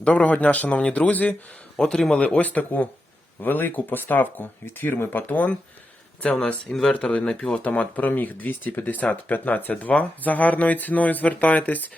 Доброго дня, шановні друзі. Отримали ось таку велику поставку від фірми Patton. Це у нас інверторний напівавтомат Promig 250 15.2 за гарною ціною звертайтесь.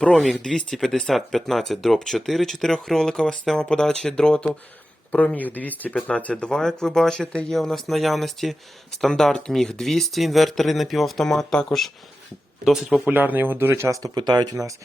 Promig 250 15 дроб 4 чотирьохроликова система подачі дроту. Promig 215.2, як ви бачите, є у нас наявності. Стандарт MIG 200, інверторний напівавтомат також досить популярний, його дуже часто питають у нас.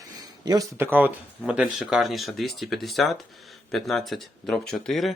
І ось така от модель шикарніша 250 15 дроб 4,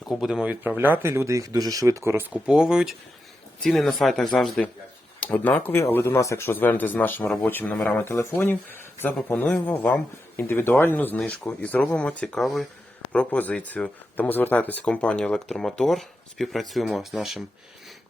яку будемо відправляти. Люди їх дуже швидко розкуповують. Ціни на сайтах завжди однакові, але до нас, якщо звернетеся з нашими робочими номерами телефонів, запропонуємо вам індивідуальну знижку і зробимо цікаву пропозицію. Тому звертайтеся в компанію Електромотор, співпрацюємо з нашим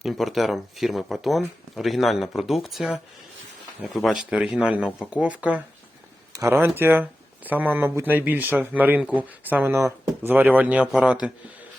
імпортером фірми Patton. Оригінальна продукція. Як ви бачите, оригінальна упаковка. Гарантія, сама, мабуть, найбільша на ринку, саме на зварювальні апарати.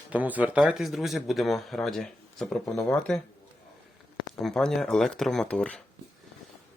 Тому звертайтесь, друзі, будемо раді запропонувати. Компанія Електромотор.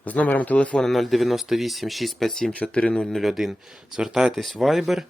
З номером телефону 098 657 4001 звертайтесь в Viber,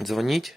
дзвоніть,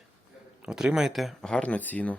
отримаєте гарну ціну.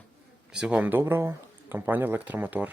Всього вам доброго, компанія Електромотор.